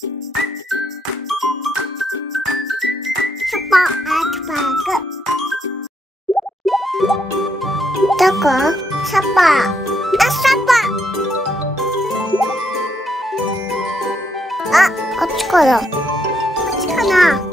シャポアートパーク。どこ？シャポあ、シャポあ、こっちかなこっちかな。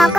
ここ。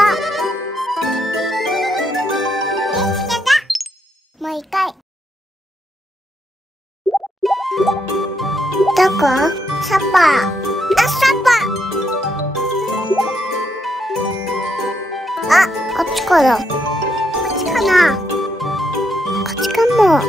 見つけた。もう一回。どこ？シャポあ、シャポあ、こっちからこっちかな？こっちかも。い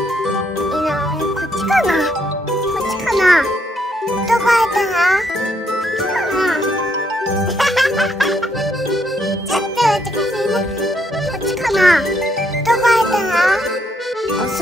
いな。こっちかな？こっちかな？どこ行ったの？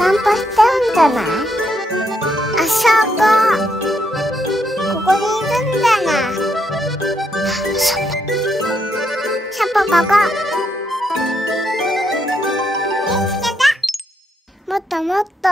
散歩してるんじゃない？あそこ。ここにいるんだなシャポシャポここ。見つけた。もっともっと。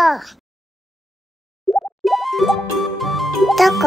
どこ？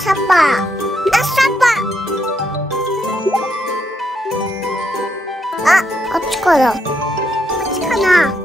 シャポ。あ、シャポ。あ、こっちからこっちかな。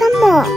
かもい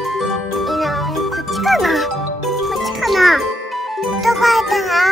なこっちかな。こっちかな。どこ行ったの？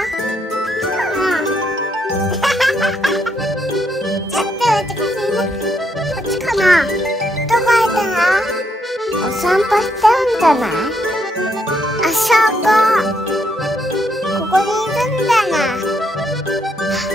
こっちかな。どこ行ったのお散歩してるんじゃない？あそこここにいるんだな。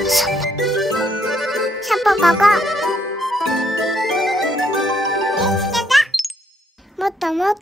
シャポシャポここ。ともっと。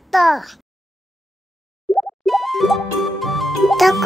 どこ？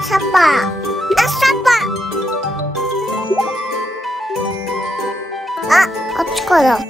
シャポ。あ、シャポ。あ、こっちから。こ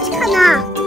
っちかな。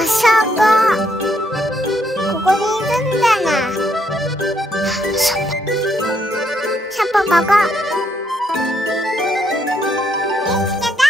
あそこ。ここにいるんだな。シャポ。シャポここ。見つけた。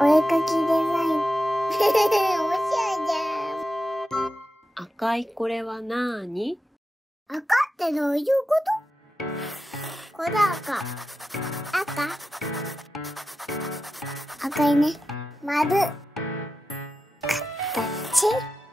お絵かきデザイン。面白いじゃん。赤いこれはなーに？赤ってどういうこと？これ赤。赤？赤いね。丸。形？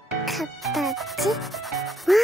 形？丸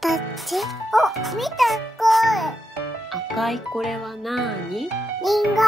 形？お見たこ赤いこれはなーに？いリンゴ。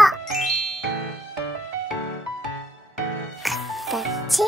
形？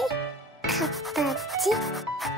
形？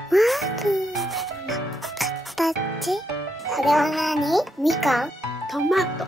丸れは何みかん？トマト。トマ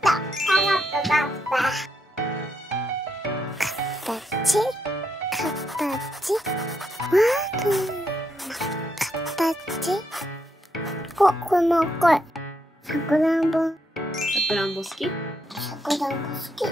トトマトだった。形？形？丸形？ここれも赤いさくらんぼ。さくらんぼ好き？さくらんぼ好き。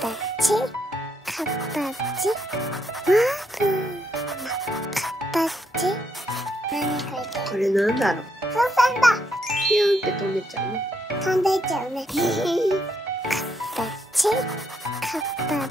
形？形？丸形何書いてる。これなんだろう。風船だピューンって飛んでっちゃうね。飛んでいっちゃうね。形形丸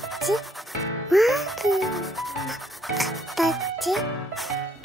形。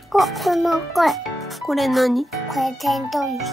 ここれも赤いこれ何？これテントウムシ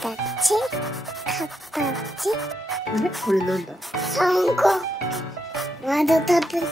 形形。あれ？これなんだ？三個。丸とつ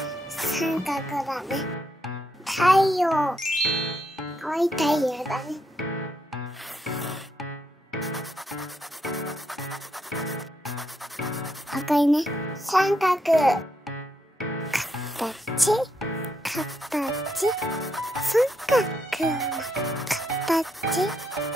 三角だね太陽青い太陽だね赤いね。三角。形？形？三角の形？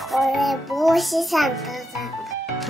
これ、帽子サンタさん。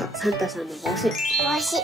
あ、サンタさんの帽子。帽子。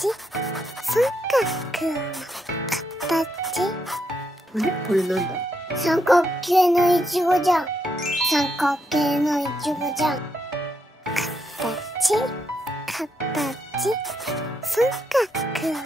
三角の形？あれ？これなんだ？三角形のいちごじゃん。三角形のいちごじゃん。形、形、三角の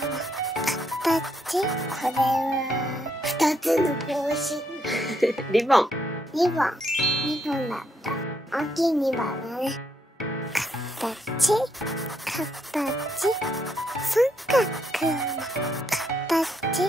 形？これは、二つの帽子。リボン。二本。二本だった。大きい二本だね。形、形、三角の形。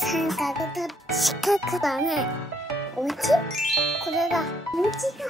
三角と四角だね。お家？これだ。お家だ。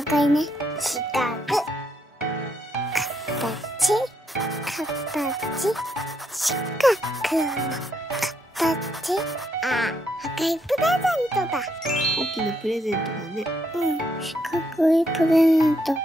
赤いね。四角。形、形、四角の形。あ、赤いプレゼントだ。大きなプレゼントだね。うん、四角いプレゼント。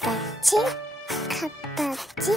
形、形。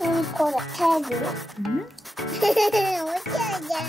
うん、これ、テレビ。うんおしゃじゃん。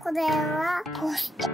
これはポスト。ポ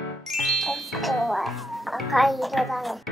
ストは赤い色だね。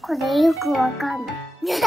これよくわかんない。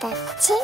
形、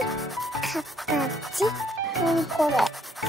形。うん、これ。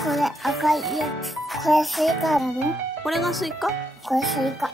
これ赤いやつ。これスイカだね。これがスイカ？これスイカ。スイカ、ス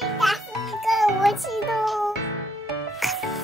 イカ、スイカ、面白い。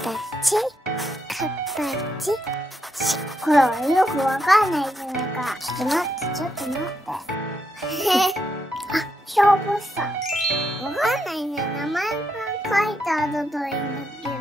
形、形。しこれはよくわかんないじゃないか。ちょっと待って、ちょっと待って。あ、消防士さん。わかんないね。名前が書いてあるといいんだけど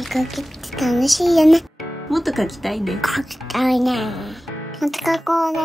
ー出かけて楽しいよね。もっと描きたいね。書きたいね。また書こうね。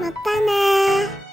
またね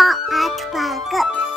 ポアートパーク。